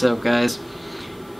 What's up guys?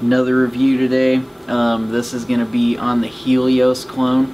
Another review today. Um, this is going to be on the Helios clone.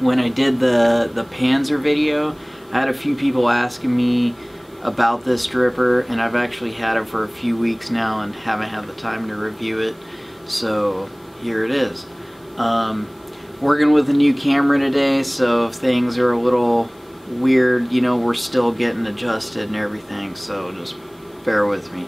When I did the, the Panzer video, I had a few people asking me about this dripper and I've actually had it for a few weeks now and haven't had the time to review it. So here it is. Um, working with a new camera today so if things are a little weird, you know, we're still getting adjusted and everything. So just bear with me.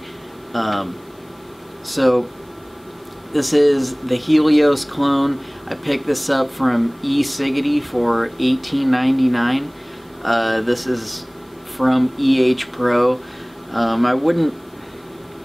Um, so this is the Helios clone. I picked this up from E. eciggity for $18.99. Uh, this is from EH Pro. Um, I wouldn't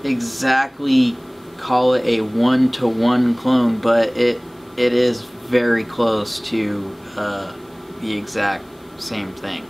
exactly call it a one-to-one -one clone, but it it is very close to uh, the exact same thing.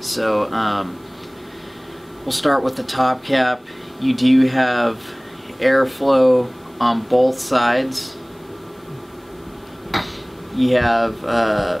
So um, we'll start with the top cap you do have airflow on both sides. You have uh,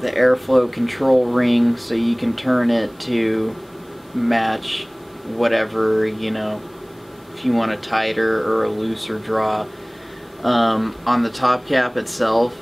the airflow control ring so you can turn it to match whatever, you know, if you want a tighter or a looser draw. Um, on the top cap itself,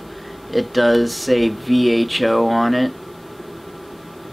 it does say VHO on it.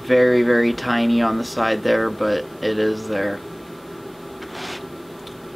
Very, very tiny on the side there, but it is there.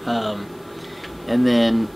Um, and then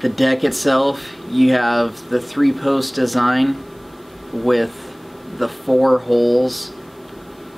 the deck itself, you have the three post design with the four holes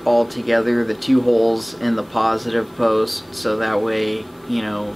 all together, the two holes in the positive post, so that way, you know,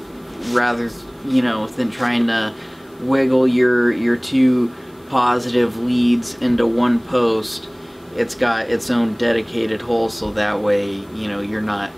rather, you know, than trying to wiggle your, your two positive leads into one post, it's got its own dedicated hole so that way, you know, you're not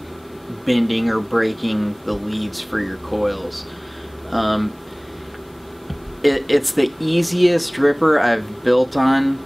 bending or breaking the leads for your coils. Um, it, it's the easiest dripper I've built on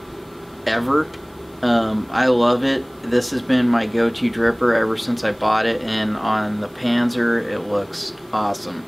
ever. Um, I love it. This has been my go-to dripper ever since I bought it and on the Panzer it looks awesome.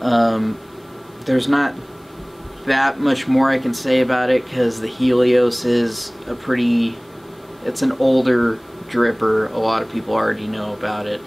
Um, there's not that much more I can say about it because the Helios is a pretty, it's an older dripper. A lot of people already know about it.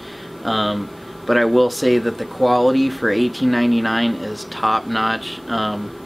Um, but I will say that the quality for $18.99 is top notch. Um,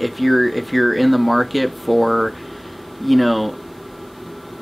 if you're if you're in the market for, you know,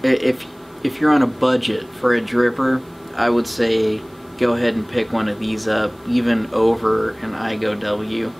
if if you're on a budget for a dripper, I would say go ahead and pick one of these up, even over an Igo W.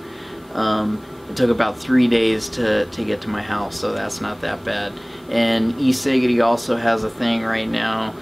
Um, it took about three days to, to get to my house, so that's not that bad. And eciggity also has a thing right now.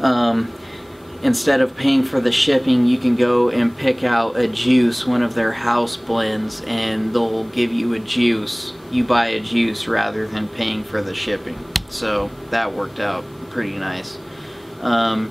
Um, instead of paying for the shipping you can go and pick out a juice one of their house blends and they'll give you a juice. You buy a juice rather than paying for the shipping. So that worked out pretty nice. Um,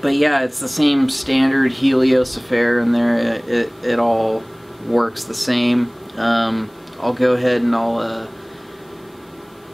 but yeah it's the same standard Helios affair in there. It, it, it all works the same um, I'll go ahead and I'll uh,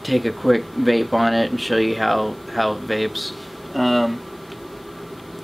take a quick vape on it and show you how, how it vapes. Um,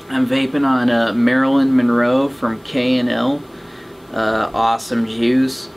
I'm vaping on uh, Marilyn Monroe from K&L. Uh, awesome juice.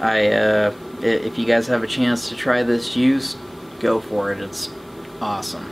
I, uh, if you guys have a chance to try this juice, go for it. It's awesome.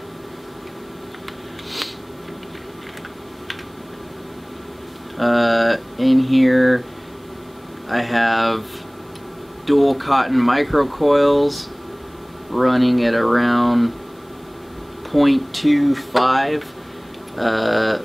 Uh, in here, I have dual cotton micro coils running at around 0.25 uh,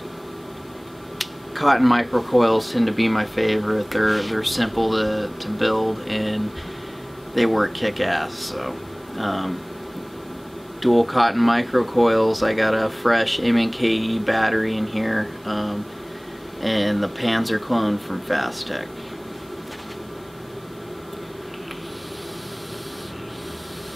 cotton microcoils tend to be my favorite. They're they're simple to, to build and they work kick-ass so um, dual cotton micro coils. I got a fresh MNKE battery in here um, and the Panzer clone from FastTech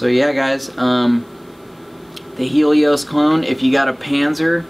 So yeah guys, um, the Helios clone, if you got a Panzer,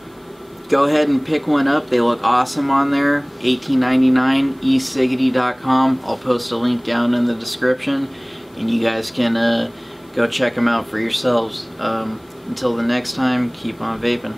go ahead and pick one up. They look awesome on there. $18.99, eciggity.com. I'll post a link down in the description and you guys can uh, go check them out for yourselves. Um, until the next time, keep on vaping.